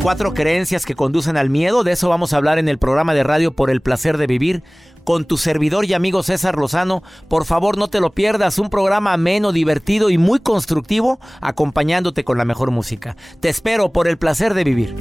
Cuatro creencias que conducen al miedo, de eso vamos a hablar en el programa de radio por el placer de vivir con tu servidor y amigo César Lozano. Por favor, no te lo pierdas, un programa ameno, divertido y muy constructivo, acompañándote con la mejor música. Te espero por el placer de vivir.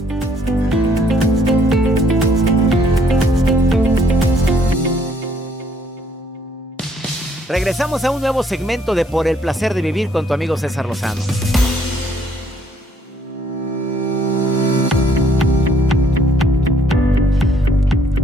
Regresamos a un nuevo segmento de Por el placer de vivir con tu amigo César Lozano.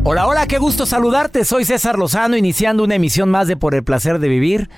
Hola, hola, qué gusto saludarte. Soy César Lozano, iniciando una emisión más de Por el placer de vivir.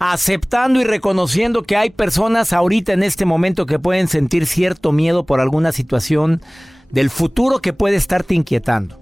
Aceptando y reconociendo que hay personas ahorita en este momento que pueden sentir cierto miedo por alguna situación del futuro que puede estarte inquietando.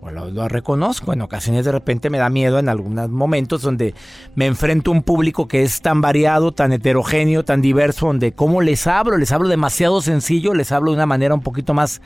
O lo, lo reconozco, en ocasiones de repente me da miedo en algunos momentos donde me enfrento a un público que es tan variado, tan heterogéneo, tan diverso, donde cómo les hablo, les hablo demasiado sencillo, les hablo de una manera un poquito más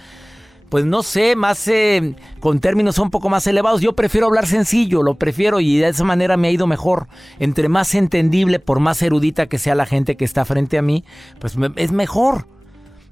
pues no sé, más eh, con términos un poco más elevados. Yo prefiero hablar sencillo, lo prefiero y de esa manera me ha ido mejor. Entre más entendible, por más erudita que sea la gente que está frente a mí, pues me- es mejor.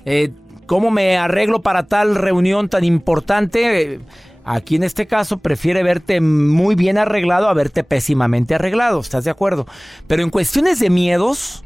Eh, ¿Cómo me arreglo para tal reunión tan importante? Aquí en este caso prefiere verte muy bien arreglado a verte pésimamente arreglado, ¿estás de acuerdo? Pero en cuestiones de miedos,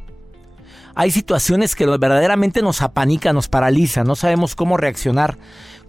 hay situaciones que verdaderamente nos apanican, nos paralizan, no sabemos cómo reaccionar,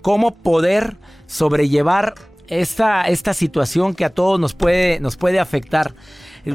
cómo poder sobrellevar esta, esta situación que a todos nos puede, nos puede afectar,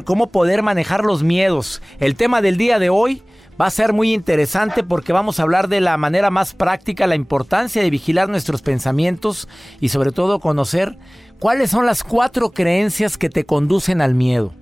cómo poder manejar los miedos. El tema del día de hoy va a ser muy interesante porque vamos a hablar de la manera más práctica, la importancia de vigilar nuestros pensamientos y sobre todo conocer cuáles son las cuatro creencias que te conducen al miedo.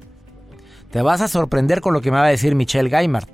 Te vas a sorprender con lo que me va a decir Michelle Gaimard.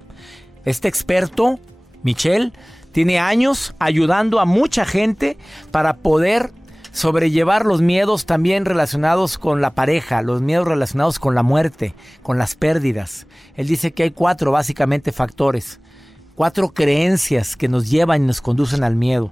Este experto, Michelle, tiene años ayudando a mucha gente para poder sobrellevar los miedos también relacionados con la pareja, los miedos relacionados con la muerte, con las pérdidas. Él dice que hay cuatro básicamente factores, cuatro creencias que nos llevan y nos conducen al miedo.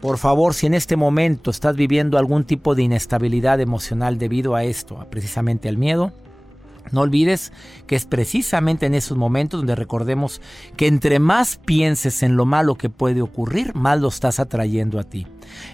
Por favor, si en este momento estás viviendo algún tipo de inestabilidad emocional debido a esto, precisamente al miedo, no olvides que es precisamente en esos momentos donde recordemos que entre más pienses en lo malo que puede ocurrir, más lo estás atrayendo a ti.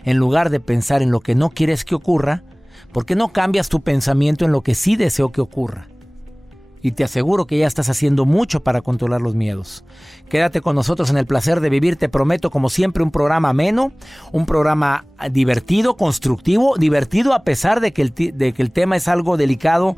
En lugar de pensar en lo que no quieres que ocurra, ¿por qué no cambias tu pensamiento en lo que sí deseo que ocurra? Y te aseguro que ya estás haciendo mucho para controlar los miedos. Quédate con nosotros en el placer de vivir, te prometo como siempre un programa ameno, un programa divertido, constructivo, divertido a pesar de que el, de que el tema es algo delicado.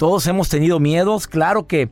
Todos hemos tenido miedos, claro que,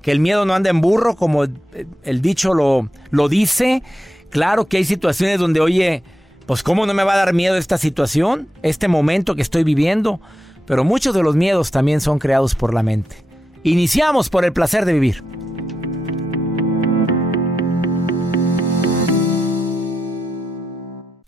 que el miedo no anda en burro, como el dicho lo, lo dice. Claro que hay situaciones donde, oye, pues ¿cómo no me va a dar miedo esta situación, este momento que estoy viviendo? Pero muchos de los miedos también son creados por la mente. Iniciamos por el placer de vivir.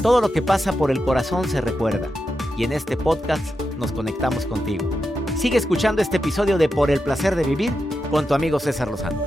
Todo lo que pasa por el corazón se recuerda. Y en este podcast nos conectamos contigo. Sigue escuchando este episodio de Por el placer de vivir con tu amigo César Lozano.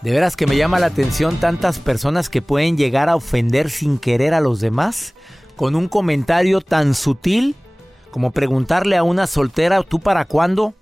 De veras que me llama la atención tantas personas que pueden llegar a ofender sin querer a los demás con un comentario tan sutil como preguntarle a una soltera, ¿tú para cuándo?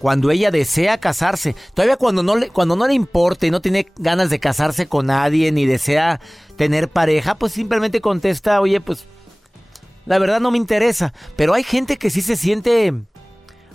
Cuando ella desea casarse. Todavía cuando no le, cuando no le importa y no tiene ganas de casarse con nadie ni desea tener pareja, pues simplemente contesta, oye, pues la verdad no me interesa. Pero hay gente que sí se siente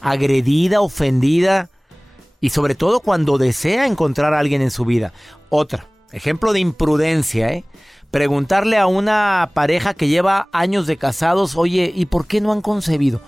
agredida, ofendida y sobre todo cuando desea encontrar a alguien en su vida. Otra, ejemplo de imprudencia, ¿eh? Preguntarle a una pareja que lleva años de casados, oye, ¿y por qué no han concebido?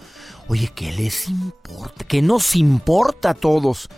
Oye, ¿qué les importa? ¿Qué nos importa a todos?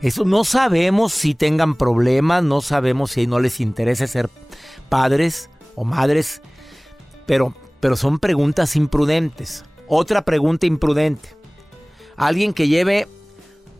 Eso no sabemos si tengan problemas, no sabemos si no les interesa ser padres o madres, pero, pero son preguntas imprudentes. Otra pregunta imprudente. Alguien que lleve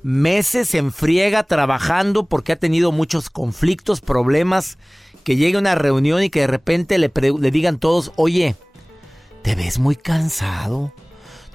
meses en friega trabajando porque ha tenido muchos conflictos, problemas, que llegue una reunión y que de repente le digan todos, oye, te ves muy cansado,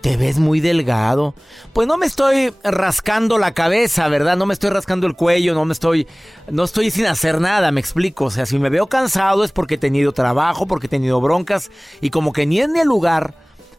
te ves muy delgado. Pues no me estoy rascando la cabeza, ¿verdad? No me estoy rascando el cuello, no me estoy, no estoy sin hacer nada, me explico. O sea, si me veo cansado es porque he tenido trabajo, porque he tenido broncas y como que ni es ni el lugar,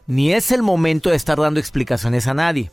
ni es el momento de estar dando explicaciones a nadie.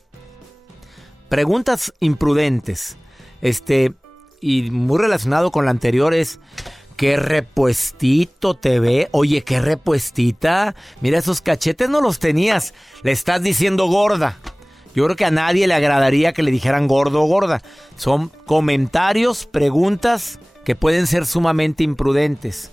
Preguntas imprudentes. Este, y muy relacionado con la anterior es, ¿qué repuestito te ve? Oye, ¿qué repuestita? Mira, esos cachetes no los tenías. Le estás diciendo gorda. Yo creo que a nadie le agradaría que le dijeran gordo o gorda. Son comentarios, preguntas que pueden ser sumamente imprudentes.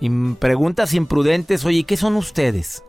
Im- preguntas imprudentes, oye, ¿qué son ustedes?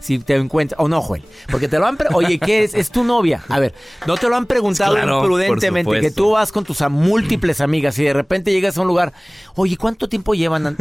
Si te encuentras, o no, Joel, porque te lo han, pre- oye, ¿qué es? Es tu novia. A ver, no te lo han preguntado Claro, imprudentemente, que tú vas con tus múltiples amigas y de repente llegas a un lugar, oye, ¿cuánto tiempo llevan? an-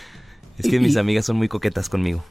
Es que Y- mis y- amigas son muy coquetas conmigo.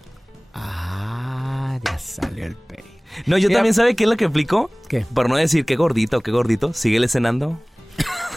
Ah, ya salió el pay. No, yo Mira- también sabe qué es lo que aplicó. ¿Qué? Por no decir qué gordito o qué gordito, síguele cenando.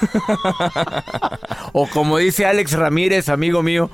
O como dice Alex Ramírez, amigo mío,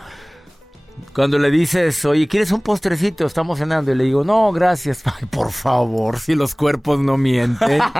cuando le dices, oye, ¿quieres un postrecito? Estamos cenando. Y le digo, no, gracias. Ay, por favor, si los cuerpos no mienten.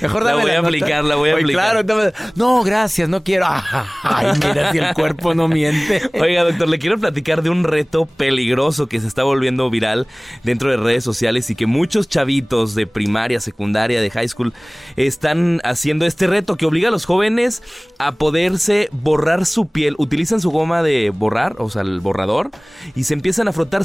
Mejor La dame voy a nota. aplicar, la voy a Oye, aplicar. Claro, no, gracias, no quiero. Ay, mira si el cuerpo no miente. Oiga, doctor, le quiero platicar de un reto peligroso que se está volviendo viral dentro de redes sociales y que muchos chavitos de primaria, secundaria, de high school están haciendo este reto que obliga a los jóvenes a poderse borrar su piel. Utilizan su goma de borrar, o sea, el borrador, y se empiezan a frotar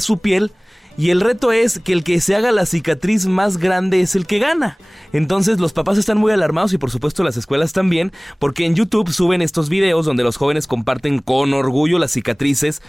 su piel. Y el reto es que el que se haga la cicatriz más grande es el que gana. Entonces los papás están muy alarmados y por supuesto las escuelas también, porque en YouTube suben estos videos donde los jóvenes comparten con orgullo las cicatrices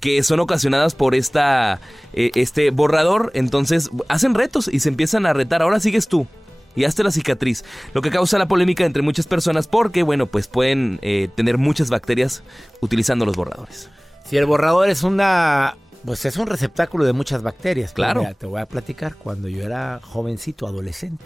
que son ocasionadas por esta, eh, este borrador. Entonces hacen retos y se empiezan a retar. Ahora sigues tú. y hazte la cicatriz, lo que causa la polémica entre muchas personas porque, bueno, pues pueden eh, tener muchas bacterias utilizando los borradores. Si el borrador es una, pues es un receptáculo de muchas bacterias. Claro. Mira, te voy a platicar cuando yo era jovencito, adolescente.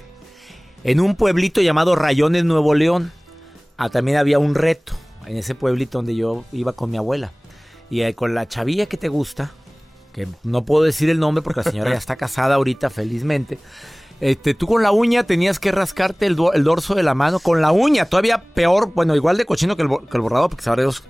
En un pueblito llamado Rayones, Nuevo León, ah, también había un reto. En ese pueblito donde yo iba con mi abuela. Y eh, con la chavilla que te gusta, que no puedo decir el nombre porque la señora ya está casada ahorita, felizmente. Este, tú con la uña tenías que rascarte el, do- el dorso de la mano con la uña, todavía peor, bueno, igual de cochino que el, bo- que el borrador, porque sabrá Dios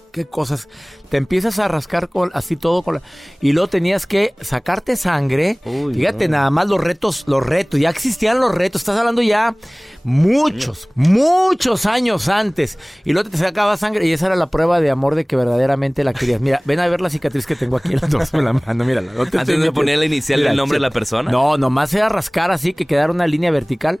qué cosas. Te empiezas a rascar con, así todo con la- y luego tenías que sacarte sangre. Uy, Fíjate no. nada más los retos, los retos, ya existían los retos, estás hablando ya muchos, muchos años antes. Y luego te sacaba sangre y esa era la prueba de amor de que verdaderamente la querías. Mira, ven a ver la cicatriz que tengo aquí en la mano, mírala. No te Antes de poner la inicial del nombre de la persona. No, nomás era rascar así, que quedara una línea vertical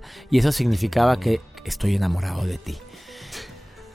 y eso significaba que estoy enamorado de ti.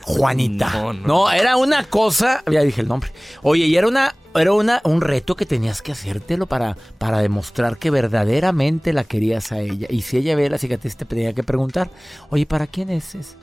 Juanita. No, No, no. era una cosa, ya dije el nombre. Oye, y era una era una un reto que tenías que hacértelo para para demostrar que verdaderamente la querías a ella. Y si ella ve la cicatriz te tenía que preguntar, "Oye, ¿para quién es ese?"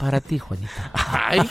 Para ti, Juanita. Ay,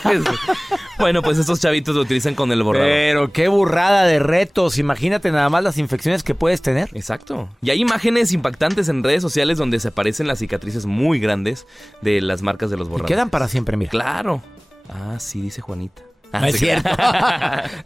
bueno, pues estos chavitos lo utilizan con el borrador. Pero qué burrada de retos. Imagínate nada más las infecciones que puedes tener. Exacto. Y hay imágenes impactantes en redes sociales donde se aparecen las cicatrices muy grandes de las marcas de los Y borradores. quedan para siempre, mira. Claro. Ah, sí, dice Juanita. Ah, No es cierto.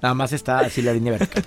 Nada más está así la línea vertical.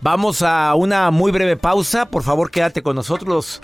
Vamos a una muy breve pausa. Por favor, quédate con nosotros.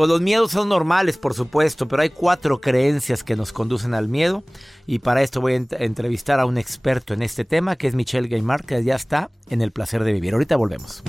Pues los miedos son normales, por supuesto, pero hay cuatro creencias que nos conducen al miedo. Y para esto voy a ent- entrevistar a un experto en este tema, que es Michelle Gaimard, que ya está en el placer de vivir. Ahorita volvemos.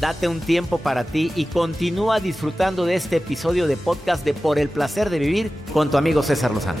Date un tiempo para ti y continúa disfrutando de este episodio de podcast de Por el placer de vivir con tu amigo César Lozano.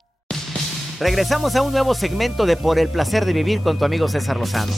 Regresamos a un nuevo segmento de Por el placer de vivir con tu amigo César Lozano.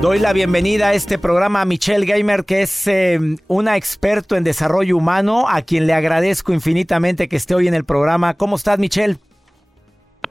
Doy la bienvenida a este programa a Michelle Gamer, que es eh, una experto en desarrollo humano, a quien le agradezco infinitamente que esté hoy en el programa. ¿Cómo estás, Michelle?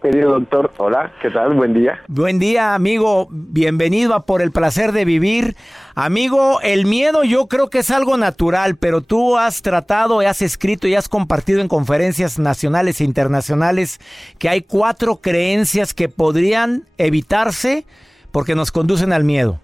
Querido doctor, hola, ¿qué tal? Buen día. Buen día, amigo. Bienvenido a Por el placer de vivir. Amigo, el miedo yo creo que es algo natural, pero tú has tratado, has escrito y has compartido en conferencias nacionales e internacionales que hay cuatro creencias que podrían evitarse porque nos conducen al miedo.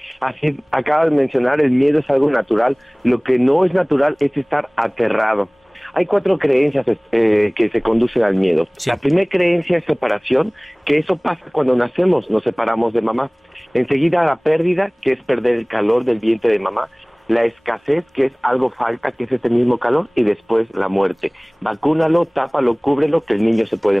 Así acabas de mencionar, el miedo es algo natural. Lo que no es natural es estar aterrado. Hay cuatro creencias eh, que se conducen al miedo. Sí. La primera creencia es separación, que eso pasa cuando nacemos, nos separamos de mamá. Enseguida la pérdida, que es perder el calor del vientre de mamá. La escasez, que es algo falta, que es ese mismo calor. Y después la muerte. Vacúnalo, tápalo, cúbrelo, que el niño se puede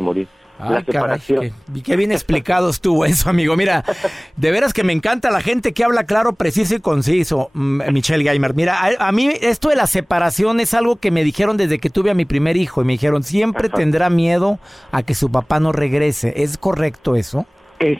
morir. La Ay, caray, separación. qué, bien explicado estuvo eso, amigo. Mira, de veras que me encanta la gente que habla claro, preciso y conciso, mm, Michelle Geimer. Mira, a, a mí esto de la separación es algo que me dijeron desde que tuve a mi primer hijo y me dijeron, siempre Ajá. tendrá miedo a que su papá no regrese. ¿Es correcto eso?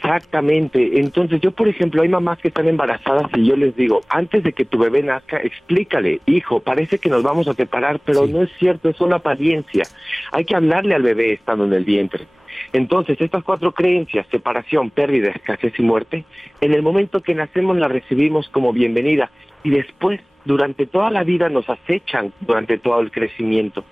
Exactamente. Entonces yo, por ejemplo, hay mamás que están embarazadas y yo les digo, antes de que tu bebé nazca, explícale, hijo, parece que nos vamos a separar, pero Sí. no es cierto, es una apariencia. Hay que hablarle al bebé estando en el vientre. Entonces, estas cuatro creencias, separación, pérdida, escasez y muerte, en el momento que nacemos las recibimos como bienvenida y después, durante toda la vida, nos acechan durante todo el crecimiento.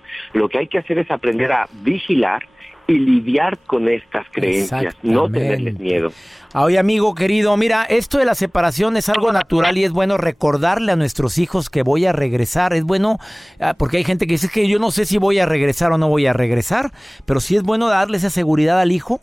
Lo que hay que hacer es aprender a vigilar y lidiar con estas creencias, no tenerles miedo. Oye, amigo querido, mira, esto de la separación es algo natural y es bueno recordarle a nuestros hijos que voy a regresar. Es bueno, ah, porque hay gente que dice que yo no sé si voy a regresar o no voy a regresar, pero sí es bueno darle esa seguridad al hijo.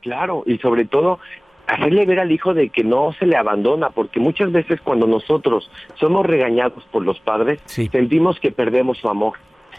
Claro, y sobre todo hacerle ver al hijo de que no se le abandona, porque muchas veces cuando nosotros somos regañados por los padres, sentimos que perdemos su amor.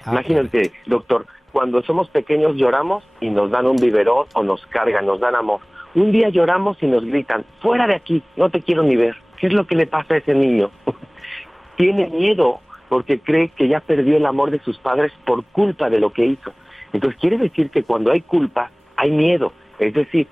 Ah, Imagínate, doctor, cuando somos pequeños lloramos y nos dan un biberón o nos cargan, nos dan amor. Un día lloramos y nos gritan, fuera de aquí, no te quiero ni ver. ¿Qué es lo que le pasa a ese niño? Tiene miedo porque cree que ya perdió el amor de sus padres por culpa de lo que hizo. Entonces quiere decir que cuando hay culpa, hay miedo. Es decir,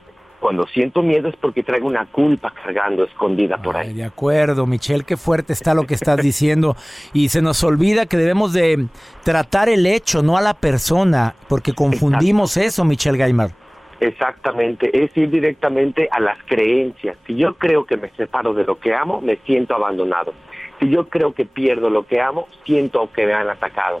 cuando siento miedo es porque traigo una culpa cargando escondida por ahí. De acuerdo, Michelle, qué fuerte está lo que estás diciendo. Y se nos olvida que debemos de tratar el hecho, no a la persona, porque confundimos eso, Michelle Gaimar. Exactamente, es ir directamente a las creencias. Si yo creo que me separo de lo que amo, me siento abandonado. Si yo creo que pierdo lo que amo, siento que me han atacado.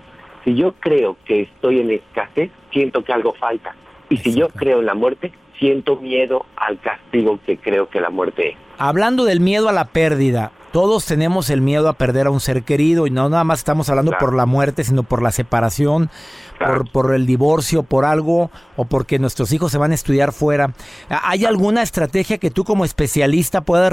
Si yo creo que estoy en escasez, siento que algo falta. Y si yo creo en la muerte, siento miedo al castigo que creo que la muerte es. Hablando del miedo a la pérdida, todos tenemos el miedo a perder a un ser querido y no nada más estamos hablando Claro. por la muerte, sino por la separación, por, por el divorcio, por algo o porque nuestros hijos se van a estudiar fuera. ¿Hay alguna estrategia que tú como especialista puedas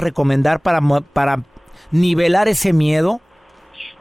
recomendar para, para nivelar ese miedo?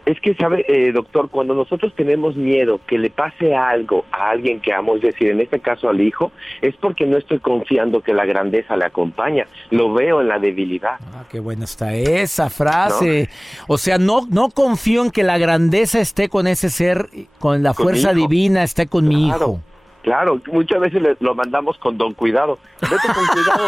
Es que, sabe, eh, doctor, cuando nosotros tenemos miedo que le pase algo a alguien que amo, es decir, en este caso al hijo, es porque no estoy confiando que la grandeza le acompaña. Lo veo en la debilidad. Ah, qué buena está esa frase. O sea, no, no confío en que la grandeza esté con ese ser, con la Con fuerza divina, esté con mi hijo. Claro, muchas veces lo mandamos con don cuidado. Vete con cuidado.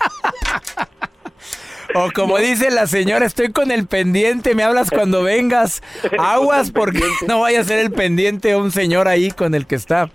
O como dice la señora, estoy con el pendiente, me hablas cuando vengas. Aguas porque no vaya a ser el pendiente un señor ahí con el que está.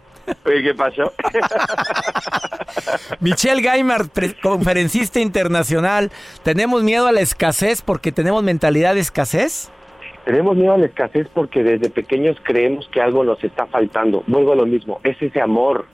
Oye, ¿Qué pasó? Michelle Gaimard, conferencista internacional. ¿Tenemos miedo a la escasez porque tenemos mentalidad de escasez? Tenemos miedo a la escasez porque desde pequeños creemos que algo nos está faltando. Vuelvo a lo mismo, es ese amor.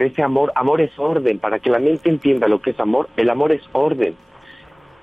Ese amor, amor es orden. Para que la mente entienda lo que es amor, el amor es orden.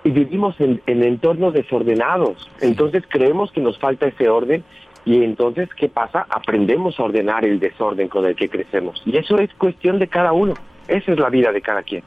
Y vivimos en, en entornos desordenados. Entonces creemos que nos falta ese orden y entonces, ¿qué pasa? Aprendemos a ordenar el desorden con el que crecemos. Y eso es cuestión de cada uno. Esa es la vida de cada quien.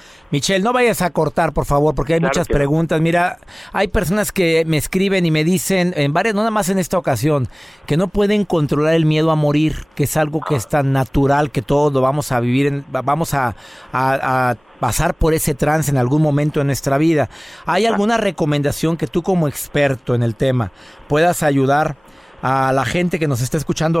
Michelle, no vayas a cortar, por favor, porque hay Claro muchas que preguntas. Mira, hay personas que me escriben y me dicen, en varias, no nada más en esta ocasión, que no pueden controlar el miedo a morir, que es algo que es tan natural, que todos lo vamos a vivir, en- va- vamos a, a- a pasar por ese trance en algún momento de nuestra vida. ¿Hay alguna recomendación que tú como experto en el tema puedas ayudar a la gente que nos está escuchando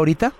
ahorita?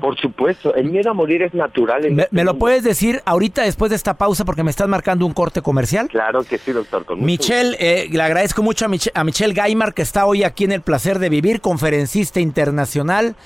Por supuesto, el miedo a morir es natural. en ¿Me, este me lo mundo. puedes decir ahorita después de esta pausa porque me estás marcando un corte comercial? Claro que sí, doctor. Con Michelle, eh, le agradezco mucho a, Mich- a Michelle Gaimar que está hoy aquí en el placer de vivir, conferencista internacional,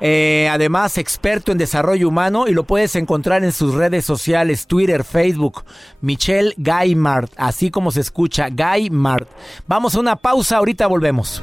eh, además experto en desarrollo humano y lo puedes encontrar en sus redes sociales, Twitter, Facebook, Michelle Gaimard, así como se escucha, Gaimard. Vamos a una pausa, ahorita volvemos.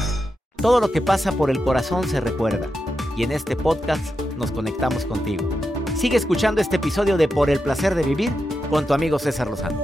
Todo lo que pasa por el corazón se recuerda. Y en este podcast nos conectamos contigo. Sigue escuchando este episodio de Por el placer de vivir con tu amigo César Lozano.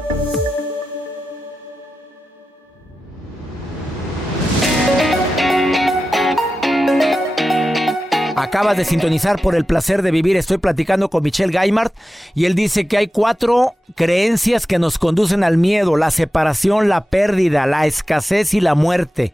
Acabas de sintonizar por el placer de vivir. Estoy platicando con Michelle Gaimard y él dice que hay cuatro creencias que nos conducen al miedo, la separación, la pérdida, la escasez y la muerte.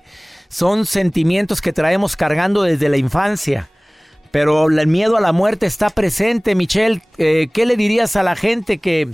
Son sentimientos que traemos cargando desde la infancia. pero el miedo a la muerte está presente. Michelle, eh, ¿qué le dirías a la gente que,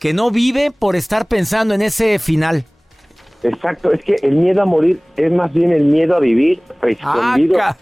que no vive por estar pensando en ese final? Exacto, es que el miedo a morir es más bien el miedo a vivir escondido. Ah.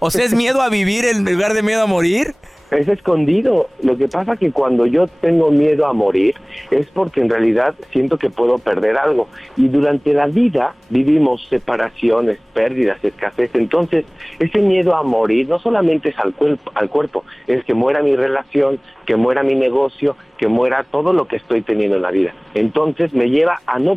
O sea, ¿es miedo a vivir en lugar de miedo a morir? Es escondido. Lo que pasa que cuando yo tengo miedo a morir es porque en realidad siento que puedo perder algo. Y durante la vida vivimos separaciones, pérdidas, escasez. Entonces, ese miedo a morir no solamente es al cuerpo, al cuerpo, es que muera mi relación, que muera mi negocio, que muera todo lo que estoy teniendo en la vida. Entonces me lleva a no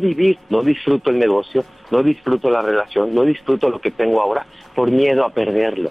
vivir, no disfruto el negocio, no disfruto la relación, no disfruto lo que tengo ahora por miedo a perderlo.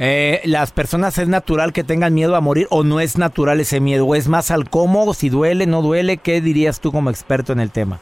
Eh, ¿Las personas es natural que tengan miedo a morir o no es natural ese miedo? ¿O es más al cómo, si duele, no duele? ¿Qué dirías tú como experto en el tema?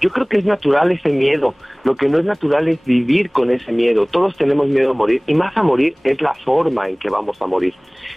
Yo creo que es natural ese miedo. Lo que no es natural es vivir con ese miedo. Todos tenemos miedo a morir y más a morir es la forma en que vamos a morir.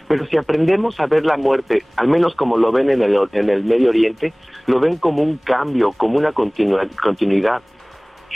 Pero si aprendemos a ver la muerte, al menos como lo ven en el, en el Medio Oriente, lo ven como un cambio, como una continuidad.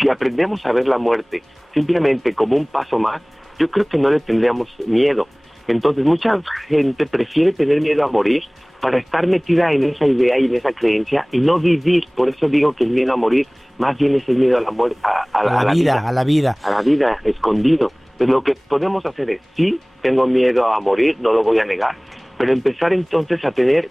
Si aprendemos a ver la muerte simplemente como un paso más, yo creo que no le tendríamos miedo. Entonces mucha gente prefiere tener miedo a morir para estar metida en esa idea y en esa creencia y no vivir. Por eso digo que el miedo a morir más bien es el miedo a la muerte, a, a- A la, vida, a la vida. a la vida escondido. Pues lo que podemos hacer es, sí, tengo miedo a morir, no lo voy a negar, pero empezar entonces a tener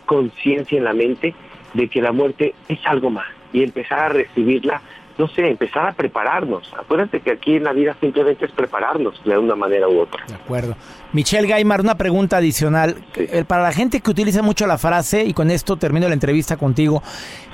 conciencia en la mente de que la muerte es algo más y empezar a recibirla, no sé, empezar a prepararnos. Acuérdate que aquí en la vida simplemente es prepararnos de una manera u otra. De acuerdo. Michelle Gaimar, una pregunta adicional. Eh, Para la gente que utiliza mucho la frase, y con esto termino la entrevista contigo,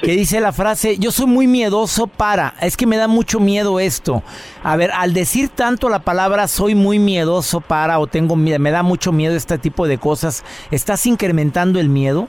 que dice la frase, yo soy muy miedoso para, es que me da mucho miedo esto. A ver, al decir tanto la palabra soy muy miedoso para o tengo miedo, me da mucho miedo este tipo de cosas, ¿estás incrementando el miedo?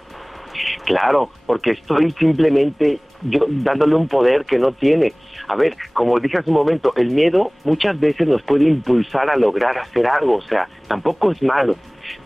Claro, porque estoy simplemente yo dándole un poder que no tiene. A ver, como dije hace un momento, el miedo muchas veces nos puede impulsar a lograr hacer algo, o sea, tampoco es malo,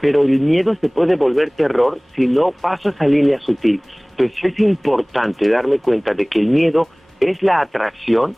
pero el miedo se puede volver terror si no paso esa línea sutil. Entonces es importante darme cuenta de que el miedo es la atracción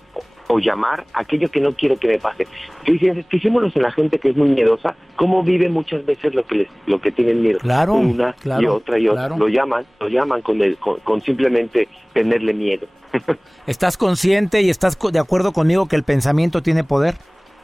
o llamar aquello que no quiero que me pase. Fíjense, fijémonos en la gente que es muy miedosa, cómo vive muchas veces lo que les, lo que tienen miedo. Claro, Una y otra y otra. claro. Lo llaman, lo llaman con, el, con, con simplemente tenerle miedo. ¿Estás consciente y estás de acuerdo conmigo que el pensamiento tiene poder?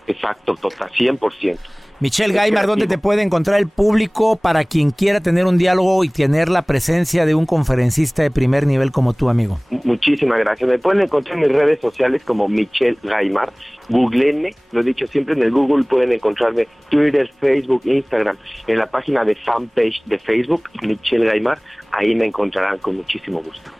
Exacto, total, 100%. Michelle Gaimar, ¿dónde te puede encontrar el público para quien quiera tener un diálogo y tener la presencia de un conferencista de primer nivel como tú, amigo? Muchísimas gracias. Me pueden encontrar en mis redes sociales como Michelle Gaimar. Googleenme, lo he dicho siempre en el Google, pueden encontrarme Twitter, Facebook, Instagram, en la página de fanpage de Facebook, Michelle Gaimar. Ahí me encontrarán con muchísimo gusto.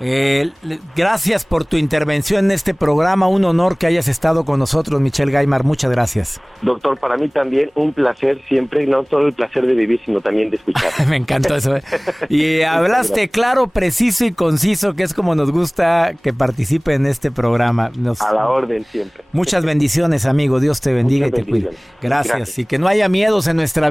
Eh, gracias por tu intervención en este programa. Un honor que hayas estado con nosotros, Michelle Gaimar. Muchas gracias. Doctor, para mí también un placer siempre, no solo el placer de vivir, sino también de escuchar. Me encantó eso. ¿eh? Y hablaste claro, preciso y conciso, que es como nos gusta que participe en este programa. Nos- A la orden siempre. Muchas bendiciones, amigo. Dios te bendiga Muchas y te cuide. Gracias. Y que no haya miedos en nuestra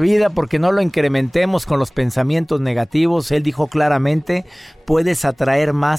vida porque no lo incrementemos con los pensamientos negativos. Él dijo claramente, puedes atraer más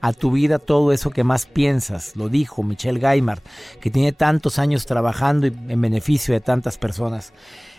a tu vida todo eso que más piensas. Lo dijo Michelle Gaimard, que tiene tantos años trabajando y en beneficio de tantas personas.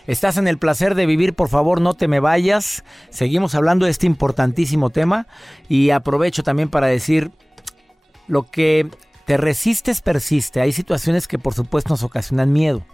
Estás en el placer de vivir, por favor no te me vayas. Seguimos hablando de este importantísimo tema y aprovecho también para decir, lo que te resistes persiste. Hay situaciones que por supuesto nos ocasionan miedo.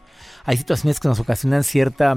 Hay situaciones que nos ocasionan cierta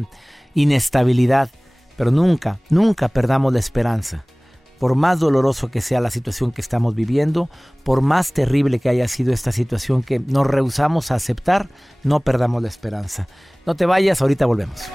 inestabilidad. Pero nunca, nunca perdamos la esperanza. Por más doloroso que sea la situación que estamos viviendo, por más terrible que haya sido esta situación que nos rehusamos a aceptar, no perdamos la esperanza. No te vayas, ahorita volvemos.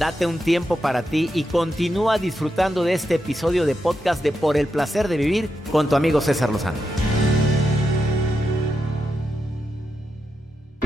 Date un tiempo para ti y continúa disfrutando de este episodio de podcast de Por el placer de vivir con tu amigo César Lozano.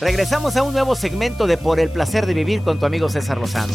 Regresamos a un nuevo segmento de Por el placer de vivir con tu amigo César Lozano.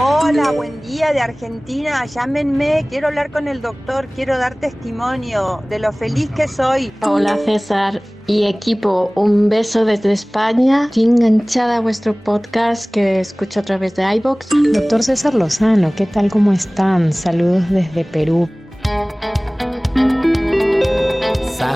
Hola, buen día de Argentina. Llámenme, quiero hablar con el doctor, quiero dar testimonio de lo feliz que soy. Hola César y equipo, un beso desde España. Estoy enganchada a vuestro podcast que escucho a través de iBox. Doctor César Lozano, ¿qué tal? ¿Cómo están? Saludos desde Perú.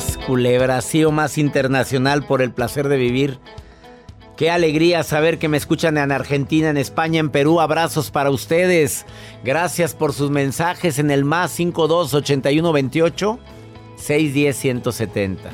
Sas Culebra, más internacional por el placer de vivir. Qué alegría saber que me escuchan en Argentina, en España, en Perú. Abrazos para ustedes. Gracias por sus mensajes en el más 52 81 28 610 170.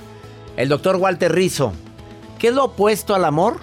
El doctor Walter Rizzo. ¿Qué es lo opuesto al amor?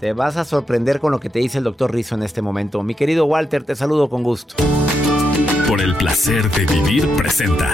Te vas a sorprender con lo que te dice el doctor Rizzo en este momento. Mi querido Walter, te saludo con gusto. Por el placer de vivir presenta.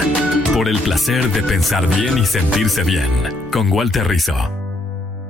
Por el placer de pensar bien y sentirse bien. Con Walter Rizzo.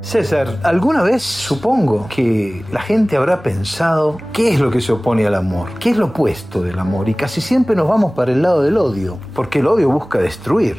César, alguna vez supongo que la gente habrá pensado qué es lo que se opone al amor, qué es lo opuesto del amor y casi siempre nos vamos para el lado del odio, porque el odio busca destruir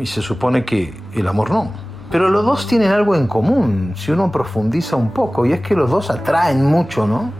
y se supone que el amor no. Pero los dos tienen algo en común, si uno profundiza un poco, y es que los dos atraen mucho, ¿no?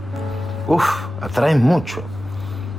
Uf, atraen mucho.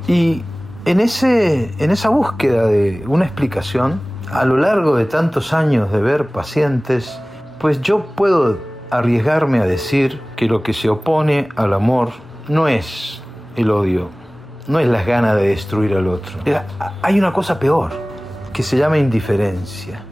Y en, ese, en esa búsqueda de una explicación, a lo largo de tantos años de ver pacientes, pues yo puedo arriesgarme a decir que lo que se opone al amor no es el odio, no es las ganas de destruir al otro. Hay una cosa peor, que se llama indiferencia.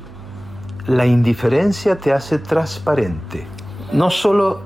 La indiferencia te hace transparente. No solo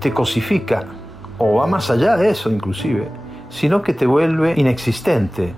te cosifica, o va más allá de eso inclusive, sino que te vuelve inexistente.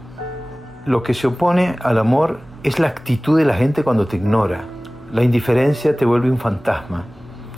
Lo que se opone al amor es la actitud de la gente cuando te ignora la indiferencia te vuelve un fantasma,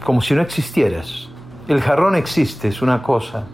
como si no existieras. El jarrón existe, es una cosa,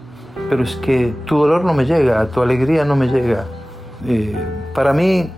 pero es que tu dolor no me llega, tu alegría no me llega. Eh, para mí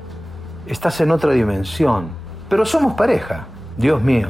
estás en otra dimensión, pero somos pareja, Dios mío.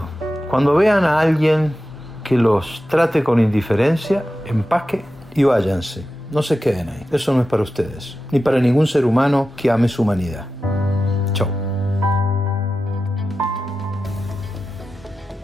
Cuando vean a alguien que los trate con indiferencia, empaque y váyanse. No se queden ahí. Eso no es para ustedes, ni para ningún ser humano que ame su humanidad.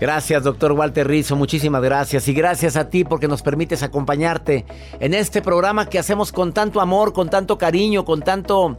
Gracias, doctor Walter Rizzo, muchísimas gracias. Y gracias a ti porque nos permites acompañarte en este programa que hacemos con tanto amor, con tanto cariño, con tanto,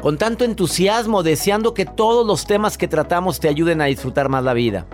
con tanto entusiasmo, deseando que todos los temas que tratamos te ayuden a disfrutar más la vida.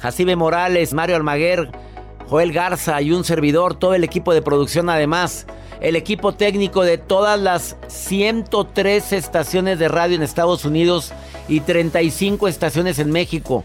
Jacibe Morales, Mario Almaguer, Joel Garza y un servidor, todo el equipo de producción además, el equipo técnico de todas las 103 estaciones de radio en Estados Unidos y 35 estaciones en México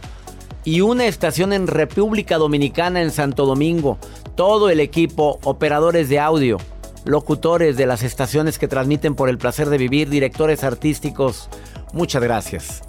y una estación en República Dominicana en Santo Domingo. Todo el equipo, operadores de audio, locutores de las estaciones que transmiten por el placer de vivir, directores artísticos, muchas gracias.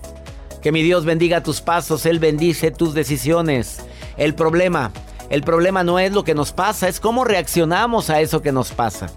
Que mi Dios bendiga tus pasos, Él bendice tus decisiones. El problema, el problema no es lo que nos pasa, es cómo reaccionamos a eso que nos pasa.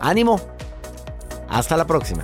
Ánimo. Hasta la próxima.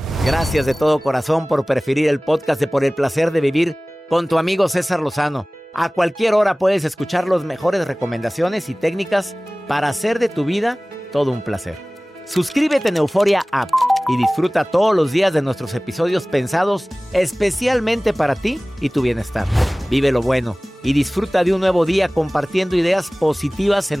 Gracias de todo corazón por preferir el podcast de Por el placer de vivir con tu amigo César Lozano. A cualquier hora puedes escuchar las mejores recomendaciones y técnicas para hacer de tu vida todo un placer. Suscríbete en Euforia App y disfruta todos los días de nuestros episodios pensados especialmente para ti y tu bienestar. Vive lo bueno y disfruta de un nuevo día compartiendo ideas positivas en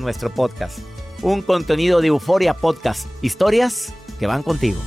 nuestro podcast. Un contenido de Euforia Podcast, historias que van contigo.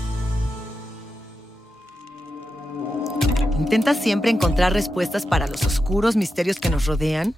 ¿Intentas siempre encontrar respuestas para los oscuros misterios que nos rodean?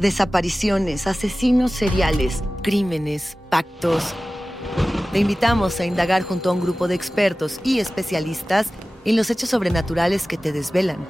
Desapariciones, asesinos seriales, crímenes, pactos. Te invitamos a indagar junto a un grupo de expertos y especialistas en los hechos sobrenaturales que te desvelan.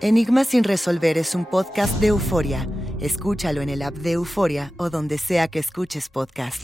Enigma sin resolver es un podcast de euforia. Escúchalo en el app de Euforia o donde sea que escuches podcast.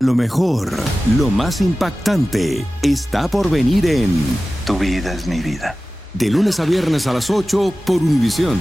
Lo mejor, lo más impactante, está por venir en Tu vida es mi vida. De lunes a viernes a las 8 por Univisión.